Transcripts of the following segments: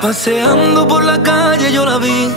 Paseando por la calle yo la vi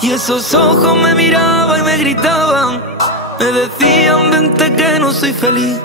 y esos ojos me miraban y me gritaban, me decían vente que no soy feliz.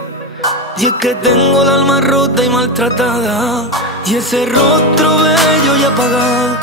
Y es que tengo el alma rota y maltratada y ese rostro bello y apagado,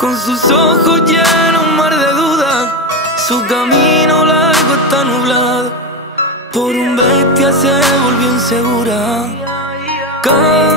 con sus ojos llenos mar de dudas, su camino largo está nublado, por un bestia se volvió insegura. Cada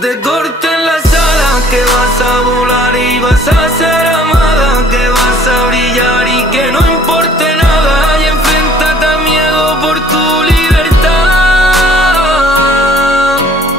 te corten las alas, que vas a volar y vas a ser amada, que vas a brillar y que no importe nada y enfréntate al miedo por tu libertad.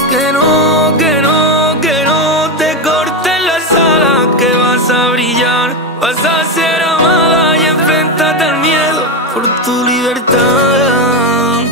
Que no, que no, que no te corten las alas, que vas a brillar, vas a ser amada y enfréntate al miedo por tu libertad.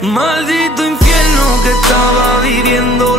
Maldito infierno que estaba viviendo,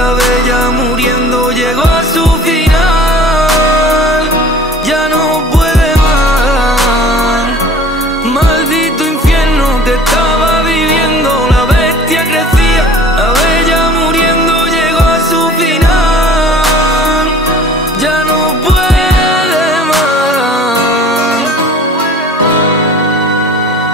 la bella muriendo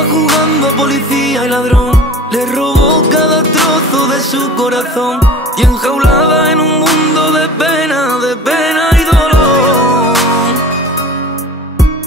Jugando a policía y ladrón le robó cada trozo de su corazón y enjaulada en un mundo de pena, de pena y dolor.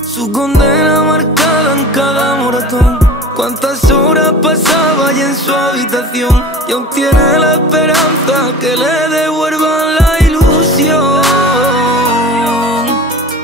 Su condena marcada en cada moratón. Cuántas horas pasaba y en su habitación y aún tiene la esperanza que le devuelvan la ilusión.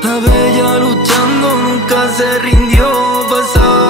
La bella luchando nunca se rindió, pasaba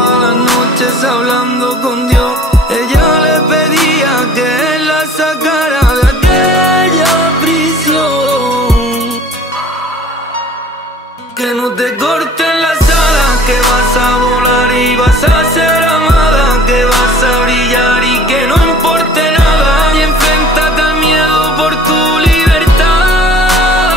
hablando con Dios.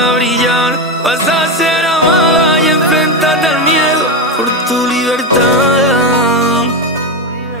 A brillar, vas a ser amada y enfréntate al miedo por tu libertad.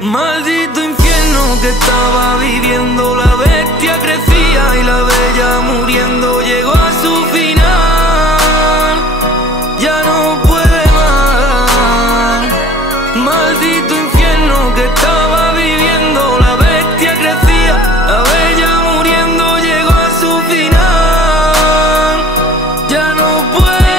Maldito infierno que estaba viviendo, la bestia crecía y la bella muriendo llegó a su final.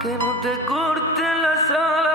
Que no te corten las alas.